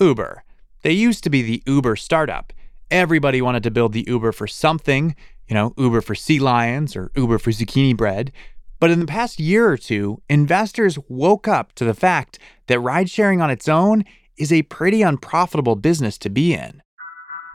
Uber. They used to be the Uber startup. Everybody wanted to build the Uber for something, you know, Uber for sea lions or Uber for zucchini bread. But in the past year or two, investors woke up to the fact that ride sharing on its own is a pretty unprofitable business to be in.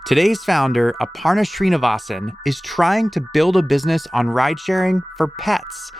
Today's founder, Aparna Srinivasan, is trying to build a business on ride sharing for pets.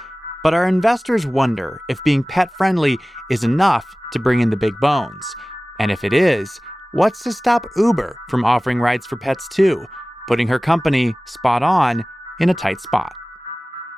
But our investors wonder if being pet friendly is enough to bring in the big bones. And if it is, what's to stop Uber from offering rides for pets too, putting her company, Spot On, in a tight spot?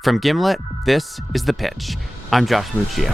From Gimlet, this is The Pitch. I'm Josh Muccio.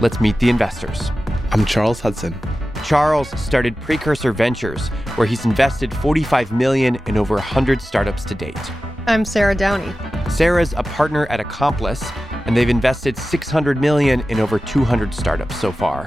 Let's meet the investors. I'm Charles Hudson. Charles started Precursor Ventures, where he's invested 45 million in over 100 startups to date. I'm Sarah Downey. Sarah's a partner at Accomplice, and they've invested 600 million in over 200 startups so far.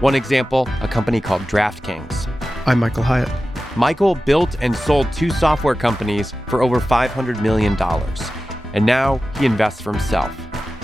One example, a company called DraftKings. I'm Michael Hyatt. Michael built and sold two software companies for over $500 million, and now he invests for himself.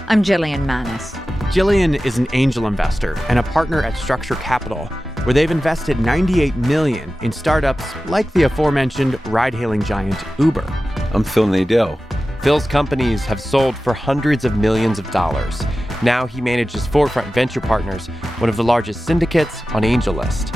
I'm Jillian Manus. Jillian is an angel investor and a partner at Structure Capital, where they've invested 98 million in startups like the aforementioned ride-hailing giant Uber. I'm Phil Nadel. Phil's companies have sold for hundreds of millions of dollars. Now he manages Forefront Venture Partners, one of the largest syndicates on AngelList.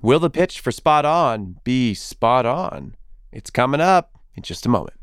Will the pitch for Spot On be spot on? It's coming up in just a moment.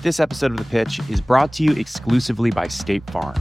This episode of The Pitch is brought to you exclusively by State Farm.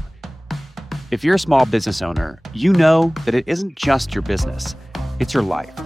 If you're a small business owner, you know that it isn't just your business, it's your life.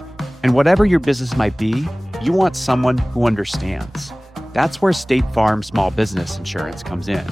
And whatever your business might be, you want someone who understands. That's where State Farm Small Business Insurance comes in.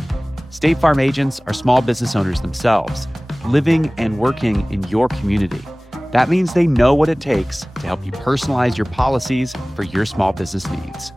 State Farm agents are small business owners themselves, living and working in your community. That means they know what it takes to help you personalize your policies for your small business needs.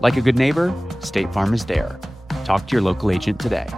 Like a good neighbor, State Farm is there. Talk to your local agent today.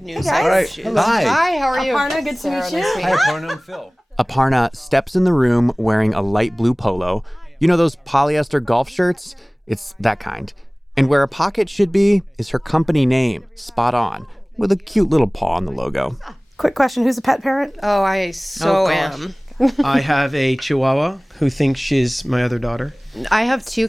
News All right. Hi. Hi, how are you? Aparna, good to meet you. Hi, Aparna. I'm Phil. Aparna steps in the room wearing a light blue polo. You know those polyester golf shirts? It's that kind. And where a pocket should be is her company name, Spot On, with a cute little paw on the logo. Quick question: Who's a pet parent? Oh, I so oh, gosh. am. I have a Chihuahua who thinks she's my other daughter. I have two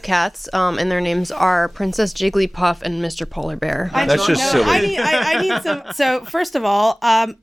cats, um, and their names are Princess Jigglypuff and Mr. Polar Bear. I That's just know. silly. I need, I, I need some. So first of all, um,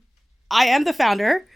I am the founder.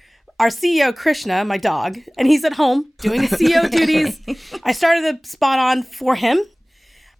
Our CEO Krishna, my dog, and he's at home doing his CEO duties. I started the spot on for him.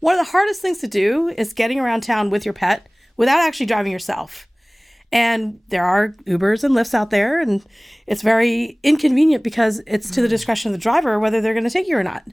One of the hardest things to do is getting around town with your pet without actually driving yourself. And there are Ubers and Lyfts out there, and it's very inconvenient because it's to the mm. discretion of the driver whether they're going to take you or not.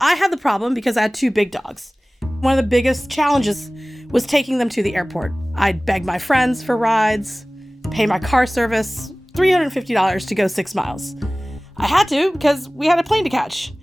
I had the problem because I had two big dogs. One of the biggest challenges was taking them to the airport. I'd beg my friends for rides, pay my car service $350 to go six miles. I had to because we had a plane to catch.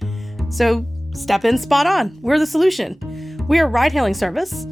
So step in spot on. We're the solution. We are a ride hailing service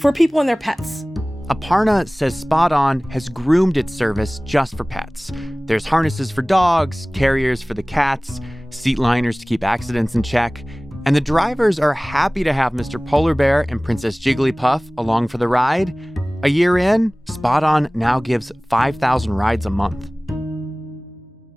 for people and their pets. Aparna says Spot On has groomed its service just for pets. There's harnesses for dogs, carriers for the cats, seat liners to keep accidents in check, and the drivers are happy to have Mr. Polar Bear and Princess Jigglypuff along for the ride. A year in, Spot On now gives 5,000 rides a month.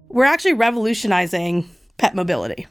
We're actually revolutionizing pet mobility.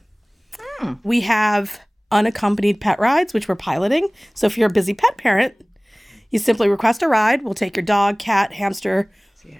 Hmm. We have unaccompanied pet rides, which we're piloting. So if you're a busy pet parent, you simply request a ride. We'll take your dog, cat, hamster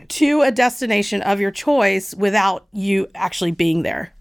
to a destination of your choice without you actually being there.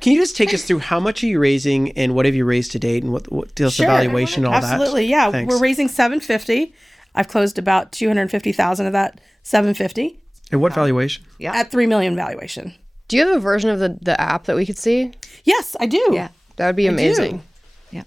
Can you just take us through how much are you raising and what have you raised to date and what what deals the valuation and all that? Absolutely, yeah. Thanks. We're raising 750. I've closed about 250,000 of that 750 And what valuation? Yeah. at 3 million valuation. Do you have a version of the, the app that we could see? Yes, I do. Yeah. That would be amazing. Yeah.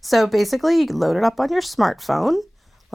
So basically, you load it up on your smartphone,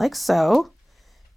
like so,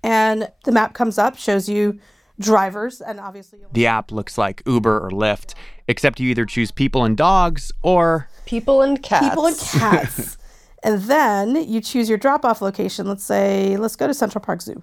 and the map comes up, shows you drivers, and obviously, The app looks like Uber or Lyft, except you either choose people and dogs or People and cats. people and cats. and then you choose your drop off location. Let's say, let's go to Central Park Zoo.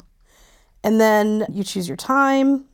And then you choose your time.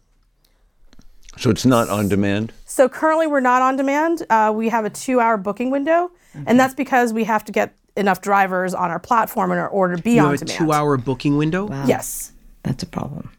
So it's not on demand? So currently we're not on demand. Uh, we have a two-hour booking window, and that's because we have to get enough drivers on our platform in order to be You on have a demand. two-hour booking window. Yes. That's a problem.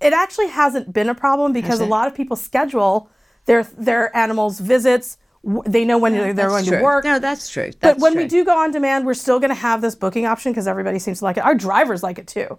It actually hasn't been a problem because a lot of people schedule their their animals visits. They know when they're, they're going That's to work. No, that's true. but That's when we do go on demand, we're still going to have this booking option because everybody seems to like it. Our drivers like it too.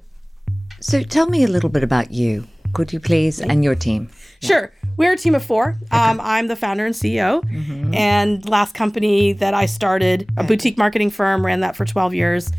So tell me a little bit about you, could you please, and your team. Sure. We're a team of four. Um, I'm the founder and CEO. And last company that I started, a boutique marketing firm, ran that for 12 years.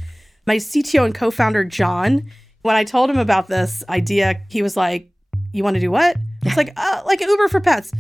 My CTO and co founder, John, when I told him about this idea, he was like, You want to do what? It's like, uh, like an Uber for pets.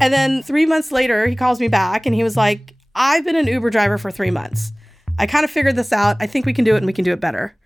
And then three months later, he calls me back and he was like, I've been an Uber driver for three months. I kind of figured this out. I think we can do it and we can do it better.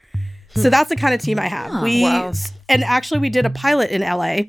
So that's the kind of team I have. we and actually we did a pilot in LA.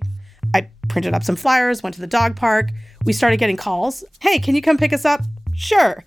I printed up some flyers, went to the dog park. We started getting calls. Hey, can you come pick us up? Sure.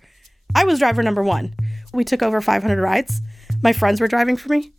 I was driver number one. We took over 500 rides. My friends were driving for me.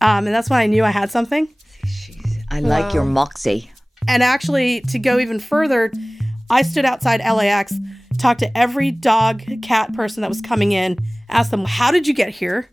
Um, and that's when I knew I had something. I like your moxie. And actually, to go even further, I stood outside LAX, talked to every dog, cat person that was coming in, asked them, How did you get here?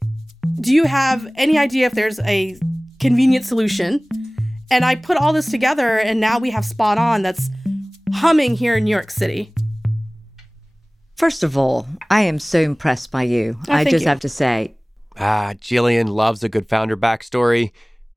Do you have any idea if there's a convenient solution? And I put all this together, and now we have Spot On that's humming here in New York City. First of all, I am so impressed by you. I just you. have to say, Ah, Jillian loves a good founder backstory.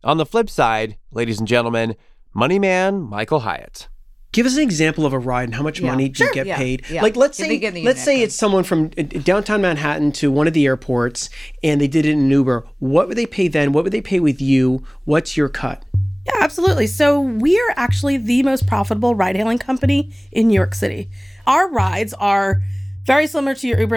On the flip side, ladies and gentlemen, money man Michael Hyatt. Give us an example of a ride and how much money do you get yeah, paid? yeah. Like let's say me- give me let's say it's someone from uh, downtown Manhattan to one of the airports and they did it in Uber. What would they pay then? What would they pay with you? What's your cut? Yeah, absolutely. So we are actually the most profitable ride hailing company in New York City. Our rides are very similar to your Uber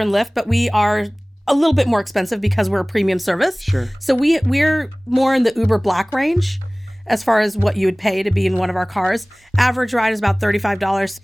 and Lyft, but we are a little bit more expensive because we're a premium service. Sure. So we we're more in the Uber Black range as far as what you would pay to be in one of our cars. Average ride is about $35.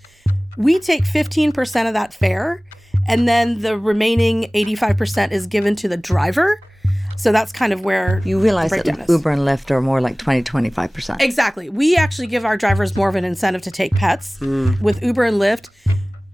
We take 15% of that fare and then the remaining 85% is given to the driver. So that's kind of where you realize the that. Uber and Lyft are more like 20, 25%. Exactly. We actually give our drivers more of an incentive to take pets. Mm. With Uber and Lyft,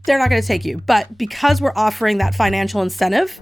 they're not going to take you. But because we're offering that financial incentive,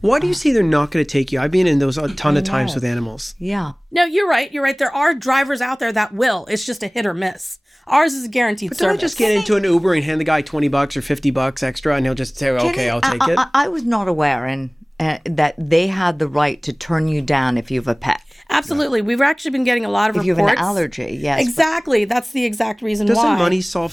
Why do you say they're not going to take you? I've been in those a ton of times with animals. Yeah. no, you're right. You're right. There are drivers out there that will. It's just a hit or miss. Ours is a guaranteed But don't I service. just get into an Uber and hand the guy twenty bucks or fifty bucks extra, and he'll just say, "Okay, I'll take I, it." I, I was not aware and uh, that they had the right to turn you down if you have a pet. Absolutely. We've actually been getting a lot of If you have reports. an allergy, yes. but- Exactly. That's the exact reason Doesn't why. money solve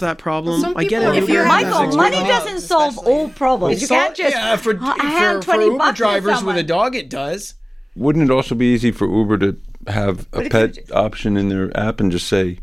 that problem? Some I get it. if you're- Michael, money doesn't solve all problems. You can't just yeah, for, h- for, hand for Uber bucks drivers with a dog, it does. Wouldn't it also be easy for Uber to have a if pet you- option in their app and just say,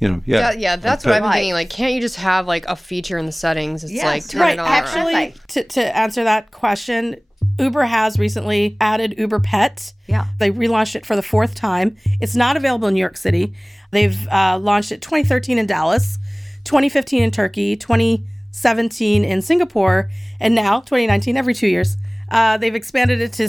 you know, yeah, Yeah, yeah, that's what I'm thinking. Like, can't you just have like a feature in the settings? It's Yes, like turn Right. it on. Actually, to, to answer that question, Uber has recently added Uber Pet. Yeah. They relaunched it for the fourth time. It's not available in New York City. They've uh, launched it 2013 in Dallas, 2015 in Turkey, 2017 in Singapore, and now 2019, every two years. Uh, they've expanded it to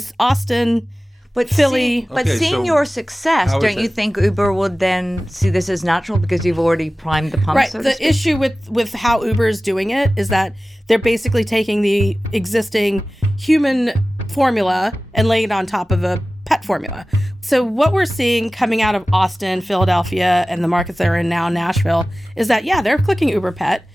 Austin. But Philly. see- but Okay, seeing so your success, don't you think Uber would then see this as natural because you've already primed the pump? Right. so to the speak? issue with with how Uber is doing it is that they're basically taking the existing human formula and laying it on top of a pet formula. So what we're seeing coming out of Austin, Philadelphia, and the markets that are in now, Nashville, is that yeah, they're clicking Uber Pet.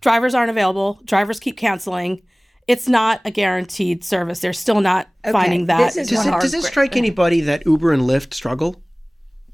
Drivers aren't available. Drivers keep canceling. It's not a guaranteed service. They're still not finding that. this is Does it, does it gr- strike anybody that Uber and Lyft struggle?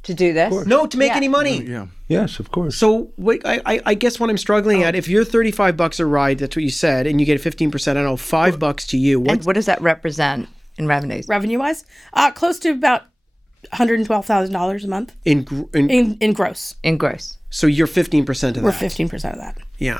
to do this. No, to make Yeah. any money. Yeah. Yes, of course. So wait, I, I I guess what I'm struggling at, if you're 35 bucks a ride, that's what you said, and you get a 15 percent. I don't know, five bucks to you. What And what does that represent in revenues? revenue wise, uh, close to about one hundred and twelve thousand dollars a month in, gr- in in in gross. In gross. so you're 15 percent of that. We're fifteen percent of that. Yeah.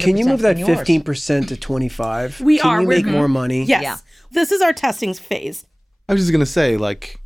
Can you move that 15 percent to 25? We Can are. you We're- make more money? Yes. Yeah. This is our testing phase. I was just gonna say, like,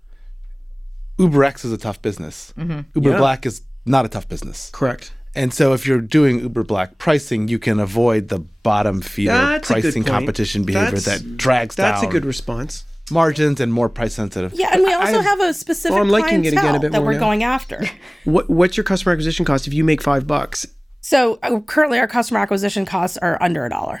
Uber X is a tough business. Mm-hmm. Uber Yeah. Black is not a tough business. Correct. And so, if you're doing Uber Black pricing, you can avoid the bottom feeder That's pricing competition behavior That's- that drags That's down. a good response. margins and more price sensitive. Yeah, and we also I- have a specific Oh, I'm liking it again a bit that more we're now. going after. What what's your customer acquisition cost if you make five bucks? So uh, currently, our customer acquisition costs are under a dollar.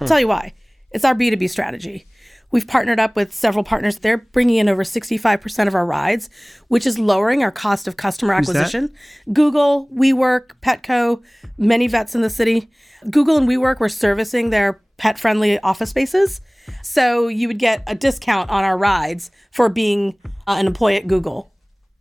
I'll tell you why. It's our B2B strategy. We've partnered up with several partners. They're bringing in over 65% of our rides, which is lowering our cost of customer acquisition. Google, WeWork, Petco, many vets in the city. Google and WeWork were servicing their pet friendly office spaces. So you would get a discount on our rides for being uh, an employee at Google.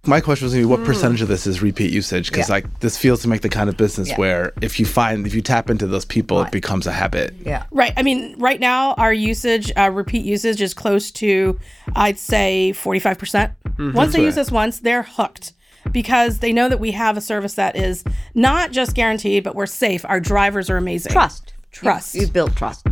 My question was gonna be what percentage of this is repeat usage? Because Yeah. like this feels to make the kind of business Yeah. where if you find if you tap into those people, it becomes a habit. Yeah. Right. I mean, right now our usage, uh, repeat usage, is close to, I'd say, forty-five percent. Once they use us once, they're hooked because they know that we have a service that is not just guaranteed, but we're safe. Our drivers are amazing. Trust. Trust. You, you build trust.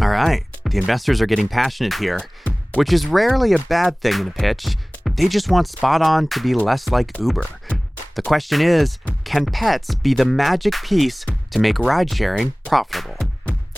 All right, the investors are getting passionate here, which is rarely a bad thing in a pitch. They just want Spot On to be less like Uber. The question is can pets be the magic piece to make ride sharing profitable?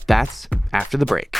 That's after the break.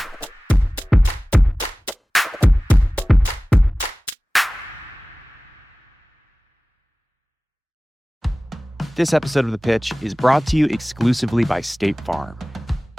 This episode of The Pitch is brought to you exclusively by State Farm.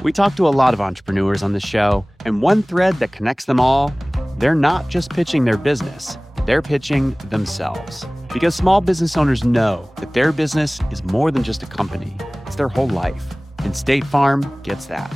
We talk to a lot of entrepreneurs on the show, and one thread that connects them all they're not just pitching their business, they're pitching themselves. Because small business owners know that their business is more than just a company, it's their whole life. And State Farm gets that.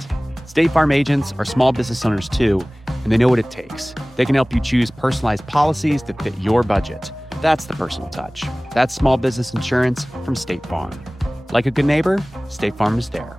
State Farm agents are small business owners too, and they know what it takes. They can help you choose personalized policies that fit your budget. That's the personal touch. That's small business insurance from State Farm. Like a good neighbor, State Farm is there.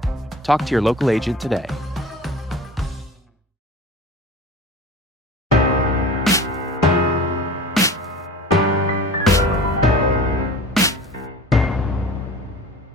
Talk to your local agent today.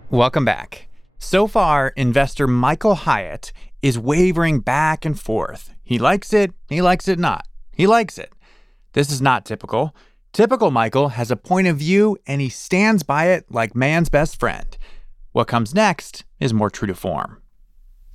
Welcome back. So far, investor Michael Hyatt is wavering back and forth. He likes it, he likes it not. He likes it. This is not typical. Typical Michael has a point of view and he stands by it like man's best friend. What comes next is more true to form.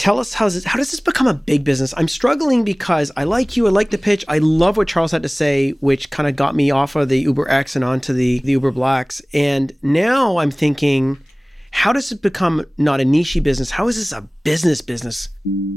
Tell us how this, how does this become a big business? I'm struggling because I like you, I like the pitch, I love what Charles had to say, which kind of got me off of the Uber X and onto the, the Uber Blacks. And now I'm thinking, how does it become not a niche business? How is this a business business?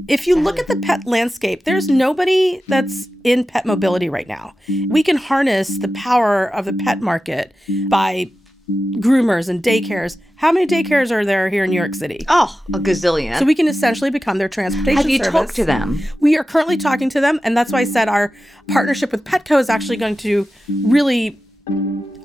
If you look at the pet landscape, there's nobody that's in pet mobility right now. We can harness the power of the pet market by groomers and daycares. How many daycares are there here in New York City? Oh, a gazillion. So we can essentially become their transportation Have you service. talked to them? We are currently talking to them, and that's why I said our partnership with Petco is actually going to really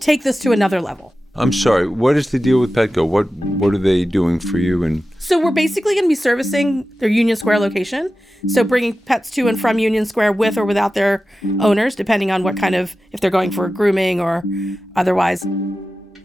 take this to another level. I'm sorry. What is the deal with Petco? What What are they doing for you? And So we're basically going to be servicing their Union Square location. So bringing pets to and from Union Square with or without their owners, depending on what kind of if they're going for grooming or otherwise.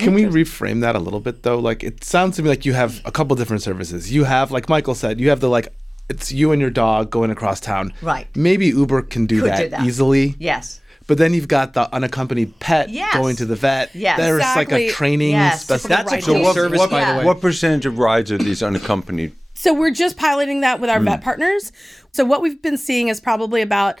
Can we reframe that a little bit though? Like it sounds to me like you have a couple different services. You have, like Michael said, you have the like it's you and your dog going across town. Right. Maybe Uber can do, that, do that. easily. yes. But then you've got the unaccompanied pet Yes. going to the vet. Yes. There's like a training Yes. spec- That's a Right. cool So what- service, what, by the way. what percentage of rides are these unaccompanied? So we're just piloting that with our hmm. vet partners. So what we've been seeing is probably about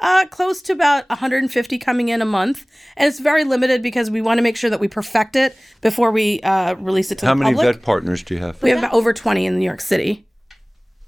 uh, close to about 150 coming in a month, and it's very limited because we want to make sure that we perfect it before we uh, release it to How the many public. vet partners do you have? we have about over 20 in New York City.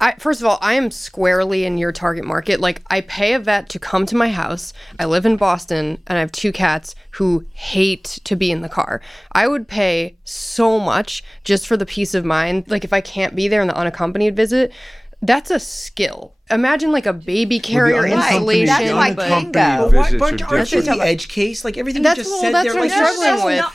I, first of all, I am squarely in your target market. Like, I pay a vet to come to my house. I live in Boston and I have two cats who hate to be in the car. I would pay so much just for the peace of mind. Like, if I can't be there in the unaccompanied visit, that's a skill. Imagine like a baby carrier unaccompanied- installation. That's why but- Kingo. But why, visits aren't, are aren't you the edge case? Like everything That's you just well, said that's there. what I'm struggling with. not-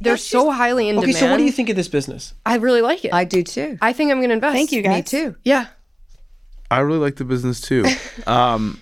They're so just- highly in Okay, demand. so what do you think of this business? I really like it. I do too. I think I'm going to invest. Thank you, guys. Me too. Yeah. I really like the business too. um,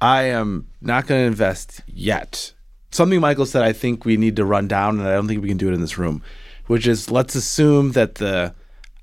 I am not going to invest yet. Something Michael said, I think we need to run down, and I don't think we can do it in this room, which is let's assume that the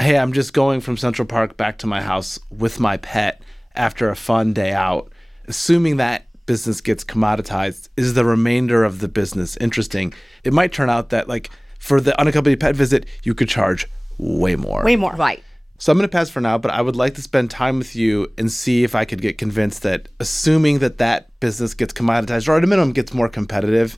hey, I'm just going from Central Park back to my house with my pet after a fun day out. Assuming that business gets commoditized, is the remainder of the business interesting? It might turn out that, like, for the unaccompanied pet visit, you could charge way more. Way more. Right. So I'm going to pass for now, but I would like to spend time with you and see if I could get convinced that assuming that that business gets commoditized or at a minimum gets more competitive,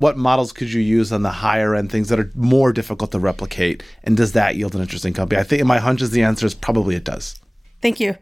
what models could you use on the higher end things that are more difficult to replicate? And does that yield an interesting company? I think my hunch is the answer is probably it does. Thank you.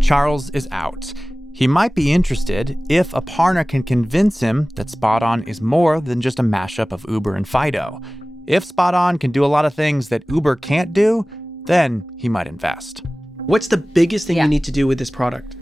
Charles is out. He might be interested if Aparna can convince him that Spot On is more than just a mashup of Uber and Fido. If Spot On can do a lot of things that Uber can't do, then he might invest. What's the biggest thing Yeah. you need to do with this product?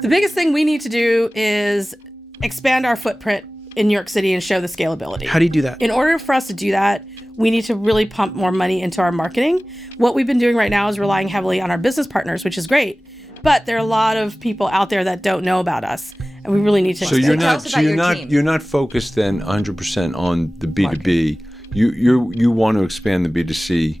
The biggest thing we need to do is expand our footprint in New York City and show the scalability. How do you do that? in order for us to do that, we need to really pump more money into our marketing. What we've been doing right now is relying heavily on our business partners, which is great. But there are a lot of people out there that don't know about us, and we really need to. So you're not so you're your not team. you're not focused then 100% on the B2B. You you you want to expand the B2C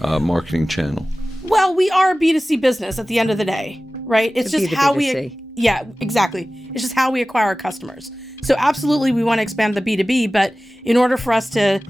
uh, marketing channel. Well, we are a B2C business at the end of the day, right? It's To just the how B2C. we Yeah, exactly. It's just how we acquire our customers. So absolutely we want to expand the B2B, but in order for us to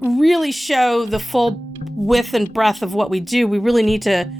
really show the full width and breadth of what we do, we really need to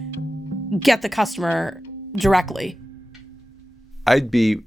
get the customer directly. I'd be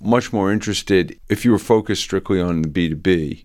much more interested if you were focused strictly on the B2B.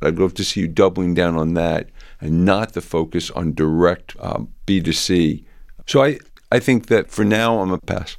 I'd love to see you doubling down on that and not the focus on direct um, B2C. So I, I think that for now, I'm a pass.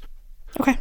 Okay.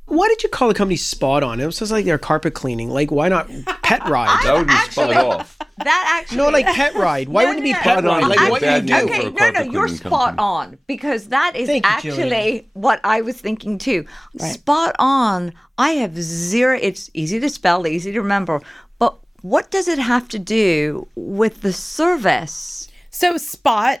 Why did you call the company Spot On? It was just like they're carpet cleaning. Like, why not Pet Ride? That would be spot off. That actually no, like Pet Ride. Why No, wouldn't it no, be no, Pet no. Ride? I- Like, I- what bad do you name do? for a Okay, no, no, carpet you're cleaning spot company. on because that is Thank you, actually Jillian. what I was thinking too. Spot on. I have zero. It's easy to spell, easy to remember, but what does it have to do with the service? So Spot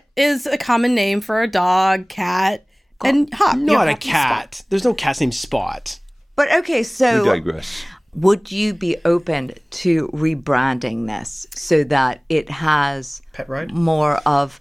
is a common name for a dog, cat, and hop. You don't a have to be Spot. cat. There's no cat's named Spot. But okay, so. We so digress. would you be open to rebranding this so that it has Pet Ride? more of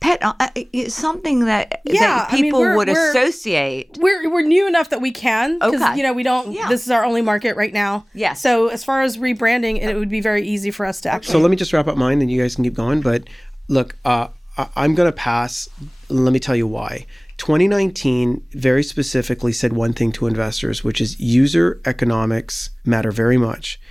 pet uh, uh, something that, Yeah, that I mean, people we're- would we're- associate? We're we're new enough that we can because Okay. you know we don't. Yeah. This is our only market right now. Yes. So as far as rebranding, it would be very easy for us to actually. So let me just wrap up mine, and you guys can keep going. But look, uh, I- I'm going to pass. Let me tell you why. 2019 very specifically said one thing to investors, which is user economics matter very much.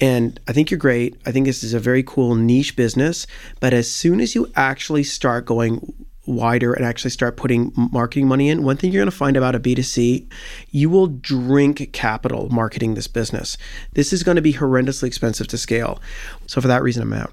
And I think you're great. I think this is a very cool niche business. But as soon as you actually start going wider and actually start putting marketing money in, one thing you're going to find about a B2C, you will drink capital marketing this business. This is going to be horrendously expensive to scale. So for that reason, I'm out.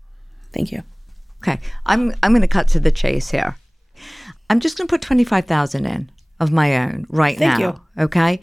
Thank you. Okay, I'm I'm going to cut to the chase here. I'm just going to put twenty five thousand in of my own right Thank now. you. Okay,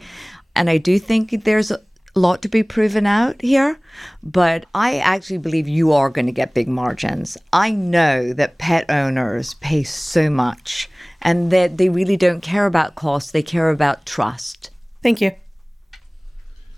and I do think there's a lot to be proven out here, but I actually believe you are going to get big margins. I know that pet owners pay so much, and that they really don't care about cost; they care about trust. Thank you.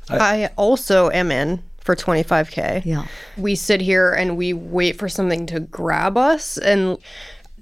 I also am in for 25k. Yeah. We sit here and we wait for something to grab us and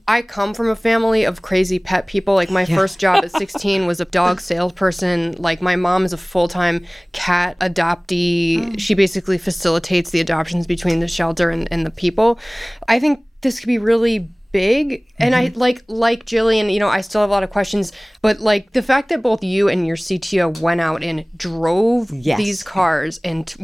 I come from a family of crazy pet people. Like my first job at 16 was a dog salesperson. Like my mom is a full-time cat adoptee. Oh. She basically facilitates the adoptions between the shelter and, and the people. I think this could be really big and i mm-hmm. like like jillian you know i still have a lot of questions but like the fact that both you and your cto went out and drove Yes. these cars and t-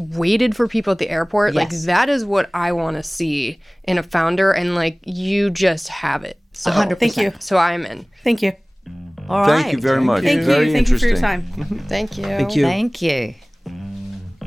waited for people at the airport like that is what i want to see in a founder and like you just have it so 100%. Thank you. so i'm in Thank you. All right. Thank you very much. Thank very you. Thank you for your time. thank you Thank you. Thank you.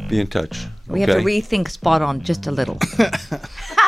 Be in touch. We have to rethink spot on just a little.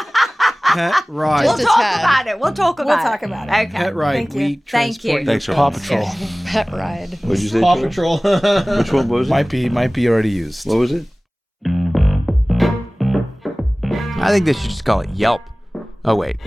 Pet Ride. we'll a talk tad. about it. We'll talk about it. talk about it. Okay. Pet Ride. Thank you. We Thank you. transport Thanks, your Paw pets. Patrol pet ride What did you say? Paw George? Patrol. Which one was it? might be might be already used. What was it? I think they should just call it Yelp. Oh, wait.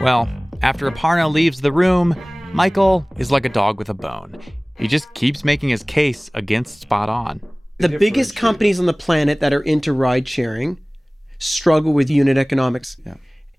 Well, after Aparna leaves the room, Michael is like a dog with a bone. He just keeps making his case against Spot On. the biggest companies on the planet that are into ride sharing struggle with unit economics.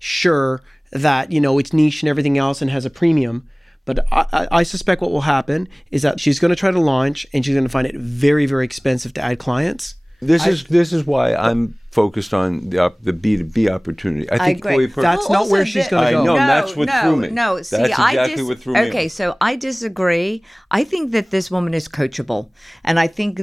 Sure that, you know, it's niche and everything else and has a premium. But I- I suspect what will happen is that she's going to try to launch and she's going to find it very, very expensive to add clients. This is this is why I'm focused on the op- the B two B opportunity. I think agree. Chloe Per- That's not where she's gonna I go. know, No, that's what no, threw me. No, see, That's I exactly dis- what threw me Okay, so I disagree. I think that this woman is coachable, and I think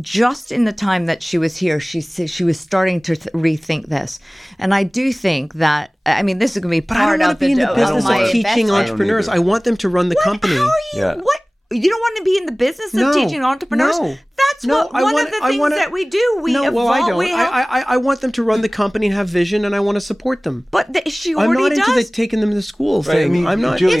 just in the time that she was here, she she was starting to th- rethink this, and I do think that I mean this is going to be But I part don't want to be in the of business of teaching investment. I entrepreneurs. either. I want them to run the What? company. How are you? Yeah. What? You don't want to be in the business of No, teaching entrepreneurs? no. That's No, what I one want- of the I things wanna- that we do. We no, well, I don't. we I, help- I, I want them to run the company and have vision, and I want to support them. but the, she already I'm already not into the taking them to school Right, I mean, I'm not. Julian,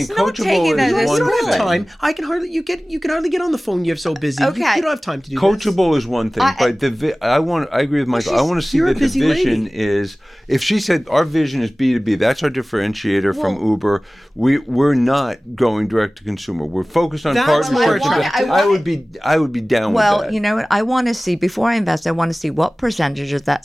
It's not taking them that as one you don't have time. I can hardly you get you can hardly get on the phone. You're so busy. You- Okay. You, don't have time to do this. Coachable is one thing, I- but the vi- I want I agree with Michael. I want to see that the vision lady. is if she said our vision is B two B, that's our differentiator from Uber. We we're not going direct to consumer. We're focused on That's partnerships. I with- want- I I, want- would be I would be down Well, with that. You know what? I want to see before I invest. I want to see what percentage of that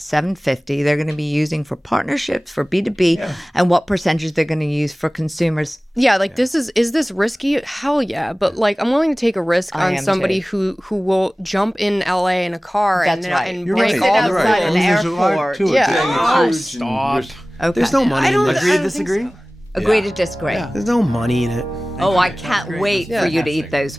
750 they're going to be using for partnerships for B2B, and what percentage they're going to use for consumers. Yeah, like this is is this risky? Hell yeah, but like I'm willing to take a risk I on somebody too. who who will jump in LA in a car That's and, right. and You're break right. all Sit the outside rules. an There's a lot airport. to it. Yeah. Oh, stop. Okay. There's no money. I don't in I this. don't disagree? so. Agree to disagree. There's no money in it. Oh, I can't wait for you to eat those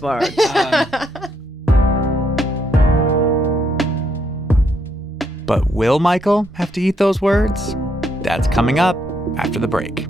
words. Um, But will Michael have to eat those words? That's coming up after the break.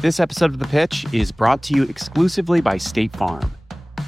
This episode of The Pitch is brought to you exclusively by State Farm.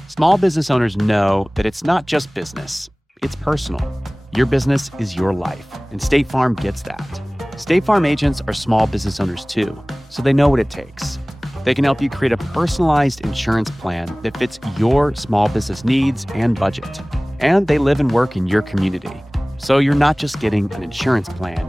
Small business owners know that it's not just business, it's personal. Your business is your life, and State Farm gets that. State Farm agents are small business owners too, so they know what it takes. They can help you create a personalized insurance plan that fits your small business needs and budget. And they live and work in your community. So you're not just getting an insurance plan,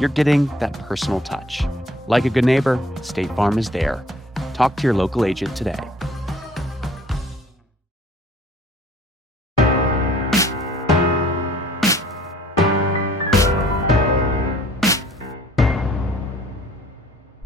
you're getting that personal touch. Like a good neighbor, State Farm is there. Talk to your local agent today.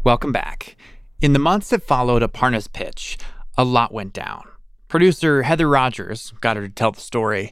Welcome back. In the months that followed Aparna's pitch, a lot went down. Producer Heather Rogers got her to tell the story.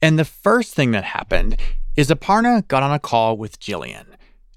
And the first thing that happened is Aparna got on a call with Jillian.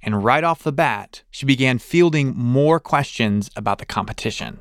And right off the bat, she began fielding more questions about the competition.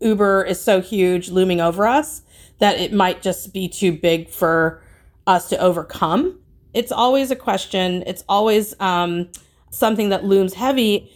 Uber is so huge looming over us that it might just be too big for us to overcome. It's always a question, it's always um, something that looms heavy.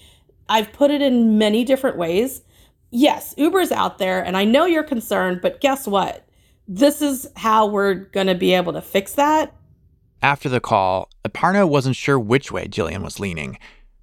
I've put it in many different ways. Yes, Uber's out there, and I know you're concerned, but guess what? This is how we're going to be able to fix that. After the call, Aparna wasn't sure which way Jillian was leaning.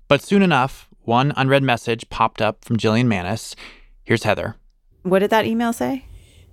But soon enough, one unread message popped up from Jillian Manus. Here's Heather. What did that email say?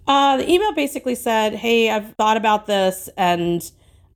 Uh, the email basically said, Hey, I've thought about this, and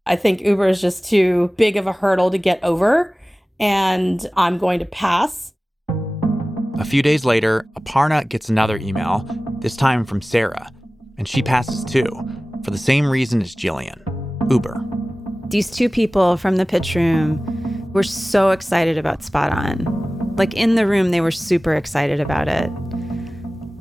I think Uber is just too big of a hurdle to get over, and I'm going to pass. A few days later, Aparna gets another email, this time from Sarah, and she passes too, for the same reason as Jillian Uber. These two people from the pitch room were so excited about Spot On. Like in the room, they were super excited about it.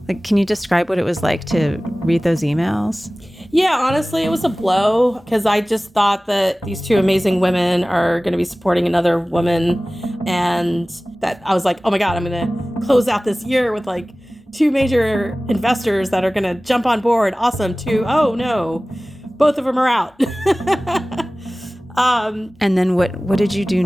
Like, can you describe what it was like to read those emails? Yeah, honestly, it was a blow because I just thought that these two amazing women are going to be supporting another woman. And that I was like, oh my God, I'm going to close out this year with like two major investors that are going to jump on board. Awesome. Two, oh no, both of them are out. um, And then what? What did you do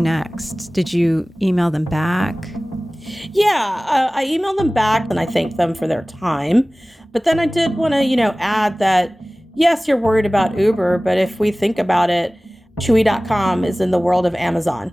next? Did you email them back? Yeah, uh, I emailed them back and I thanked them for their time. But then I did want to, you know, add that yes, you're worried about Uber, but if we think about it, Chewy.com is in the world of Amazon.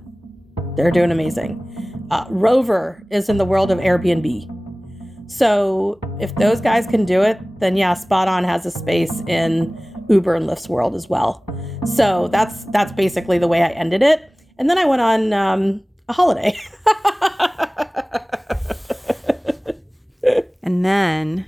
They're doing amazing. Uh, Rover is in the world of Airbnb. So if those guys can do it, then yeah, Spot On has a space in Uber and Lyft's world as well. So that's that's basically the way I ended it. And then I went on um, a holiday. And then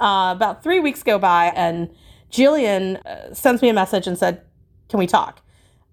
uh, about three weeks go by, and Jillian uh, sends me a message and said, Can we talk?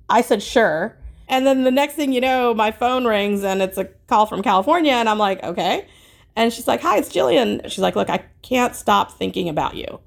I said, Sure. And then the next thing you know, my phone rings and it's a call from California. And I'm like, okay. And she's like, hi, it's Jillian. She's like, look, I can't stop thinking about you.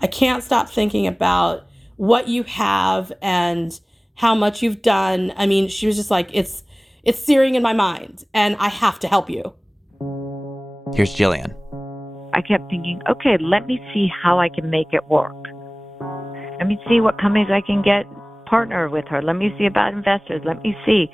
I can't stop thinking about what you have and how much you've done. I mean, she was just like, it's it's searing in my mind and I have to help you. Here's Jillian. I kept thinking, okay, let me see how I can make it work. Let me see what companies I can get partner with her. Let me see about investors. Let me see.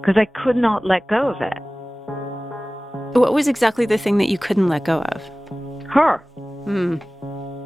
Because I could not let go of it. What was exactly the thing that you couldn't let go of? Her. Hmm.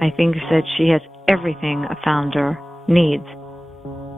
I think said she has everything a founder needs.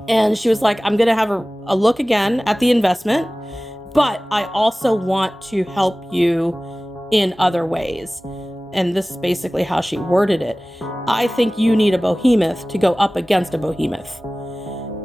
And she was like, I'm going to have a, a look again at the investment, but I also want to help you in other ways. And this is basically how she worded it. I think you need a behemoth to go up against a behemoth.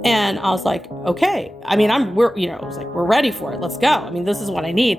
And I was like, okay. I mean, I'm, we're, you know, I was like, we're ready for it. Let's go. I mean, this is what I need.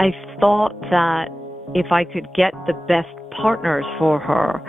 I thought that if I could get the best partners for her,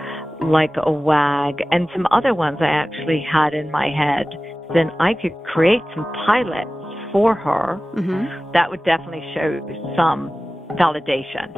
like a WAG and some other ones I actually had in my head, then I could create some pilots for her Mm-hmm. that would definitely show some validation.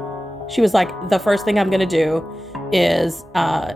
She was like, the first thing I'm going to do is uh,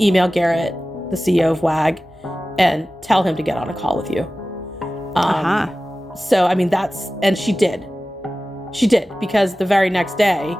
email Garrett, the CEO of WAG, and tell him to get on a call with you. Um, Uh-huh. So, I mean, that's, and she did. She did, because the very next day,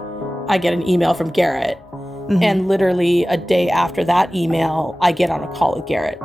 I get an email from Garrett. Mhm. And literally a day after that email, I get on a call with Garrett.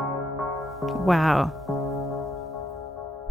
Wow.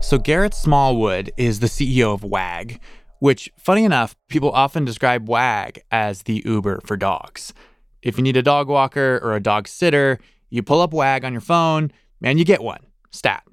So Garrett Smallwood is the CEO of WAG, which, funny enough, people often describe WAG as the Uber for dogs. If you need a dog walker or a dog sitter, you pull up WAG on your phone and you get one. Stat.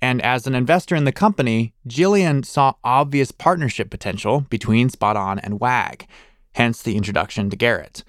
And as an investor in the company, Jillian saw obvious partnership potential between Spot On and WAG, hence the introduction to Garrett.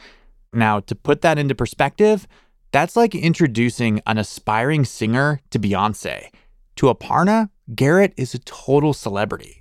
Now, to put that into perspective, that's like introducing an aspiring singer to Beyonce. To Aparna, Garrett is a total celebrity.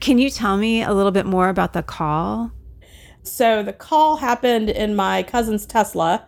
Can you tell me a little bit more about the call? So the call happened in my cousin's Tesla.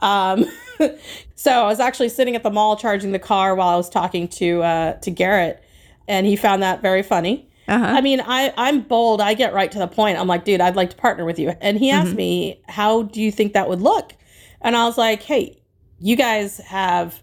Um, so I was actually sitting at the mall charging the car while I was talking to uh, to Garrett, and he found that very funny. Uh-huh. I mean, I I'm bold. I get right to the point. I'm like, dude, I'd like to partner with you. And he asked Mhm. me, how do you think that would look? And I was like, hey, you guys have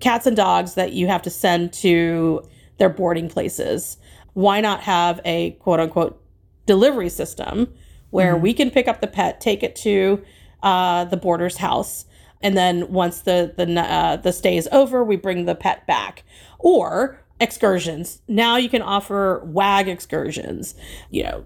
cats and dogs that you have to send to their boarding places. Why not have a quote unquote delivery system where we can pick up the pet, take it to uh, the boarder's house, and then once the the uh, the stay is over, we bring the pet back. Or excursions. Now you can offer WAG excursions. You know,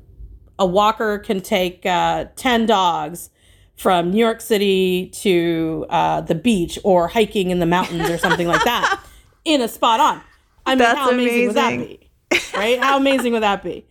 a walker can take uh, ten dogs from New York City to uh, the beach or hiking in the mountains or something like that in a spot on. I mean, That's how amazing, would that be? Right? How amazing would that be?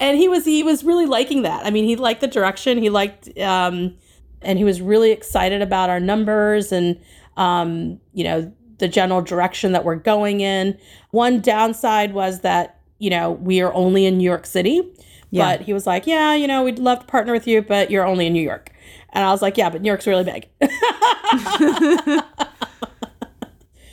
And he was he was really liking that. I mean, he liked the direction. He liked um, and he was really excited about our numbers and um, you know the general direction that we're going in. One downside was that you know we are only in New York City, Yeah. but he was like, yeah, you know, we'd love to partner with you, but you're only in New York. And I was like, yeah, but New York's really big.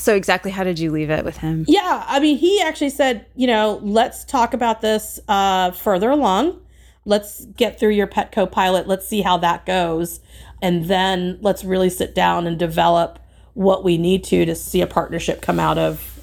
So exactly how did you leave it with him? Yeah, I mean, he actually said, you know, let's talk about this uh, further along. Let's get through your Petco pilot. Let's see how that goes, and then let's really sit down and develop what we need to to see a partnership come out of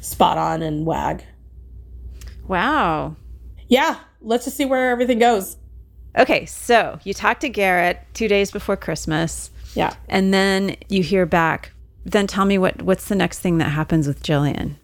Spot On and WAG. Wow. Yeah, let's just see where everything goes. Okay, so you talked to Garrett two days before Christmas, Yeah. and then you hear back. Then tell me what what's the next thing that happens with Jillian?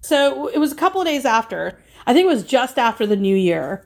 So it was a couple of days after. I think it was just after the new year.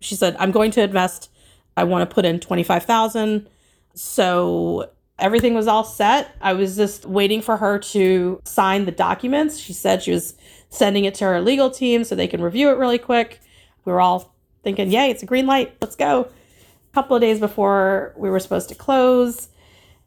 She said, "I'm going to invest. I want to put in twenty five thousand. So everything was all set. I was just waiting for her to sign the documents. She said she was sending it to her legal team so they can review it really quick. We were all thinking, "Yay, it's a green light. Let's go." A couple of days before we were supposed to close,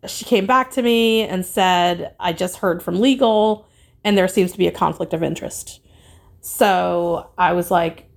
she came back to me and said, I just heard from legal and there seems to be a conflict of interest. So I was like,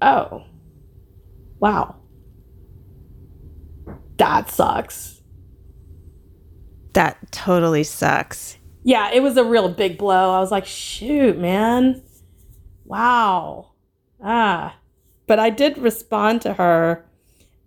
oh, wow. That sucks. That totally sucks. Yeah, it was a real big blow. I was like, shoot, man. wow. Ah. But I did respond to her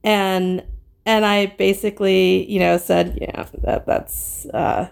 and and I basically, you know, said, yeah, that that's uh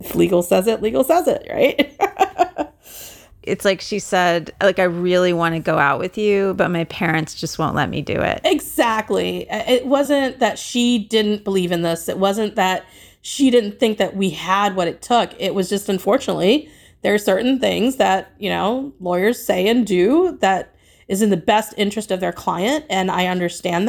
if legal says it, legal says it, right? it's like she said, like I really want to go out with you, but my parents just won't let me do it. Exactly. It wasn't that she didn't believe in this. It wasn't that she didn't think that we had what it took. It was just unfortunately there are certain things that, you know, lawyers say and do that is in the best interest of their client and I understand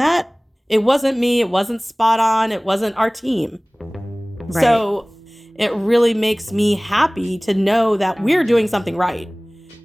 that. It wasn't me, it wasn't SpotOn, it wasn't our team. Right. So it really makes me happy to know that we're doing something right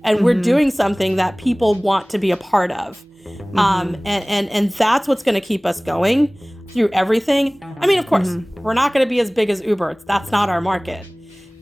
and mm-hmm. we're doing something that people want to be a part of. Mm-hmm. Um, and, and, and that's what's going to keep us going through everything. I mean, of course, mm-hmm. we're not going to be as big as Uber. That's not our market.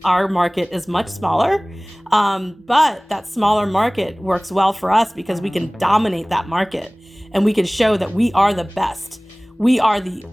Our market is much smaller. Um, but that smaller market works well for us because we can dominate that market and we can show that we are the best. We are the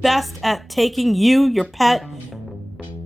best at taking you, your pet,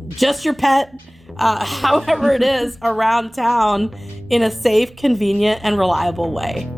just your pet, uh, however it is, around town in a safe, convenient, and reliable way.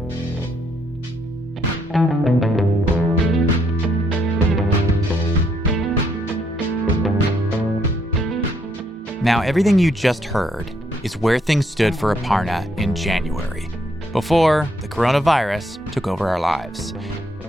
Now, everything you just heard is where things stood for Aparna in January, before the coronavirus took over our lives.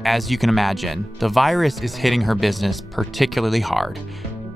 As you can imagine, the virus is hitting her business particularly hard.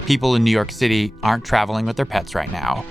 People in New York City aren't traveling with their pets right now.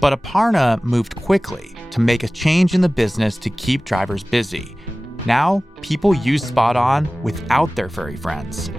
But Aparna moved quickly to make a change in the business to keep drivers busy. Now, people use SpotOn without their furry friends.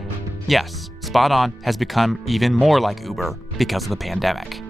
Yes, SpotOn has become even more like Uber because of the pandemic.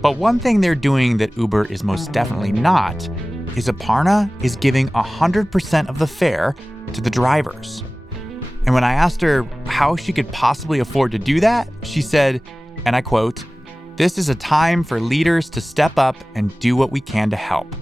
But one thing they're doing that Uber is most definitely not is Aparna is giving 100% of the fare to the drivers. And when I asked her how she could possibly afford to do that, she said, and I quote, This is a time for leaders to step up and do what we can to help.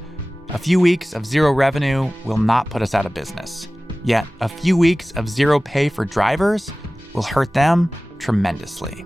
A few weeks of zero revenue will not put us out of business. Yet, a few weeks of zero pay for drivers will hurt them tremendously.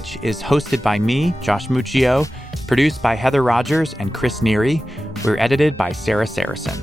Pitch is hosted by me, Josh Muccio, produced by Heather Rogers and Chris Neary. We're edited by Sarah Sarasohn.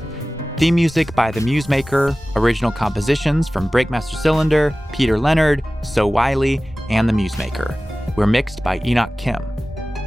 Theme music by The Musemaker, original compositions from Breakmaster Cylinder, Peter Leonard, So Wiley, and The Musemaker. We're mixed by Enoch Kim.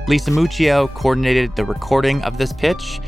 Lisa Muccio coordinated the recording of this pitch.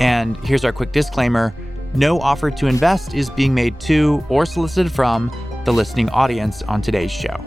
And here's our quick disclaimer no offer to invest is being made to or solicited from the listening audience on today's show.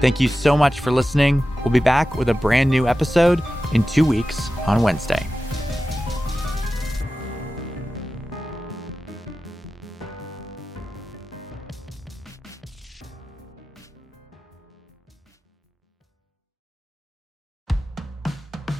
Thank you so much for listening. We'll be back with a brand new episode in two weeks on Wednesday.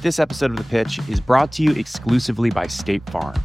This episode of The Pitch is brought to you exclusively by State Farm.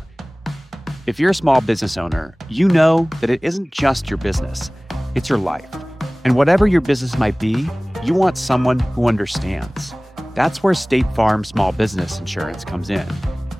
If you're a small business owner, you know that it isn't just your business, it's your life. And whatever your business might be, you want someone who understands. That's where State Farm Small Business Insurance comes in.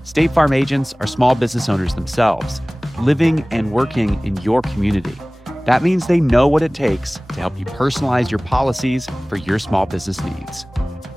State Farm agents are small business owners themselves, living and working in your community. That means they know what it takes to help you personalize your policies for your small business needs.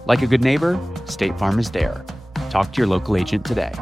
Like a good neighbor, State Farm is there. Talk to your local agent today.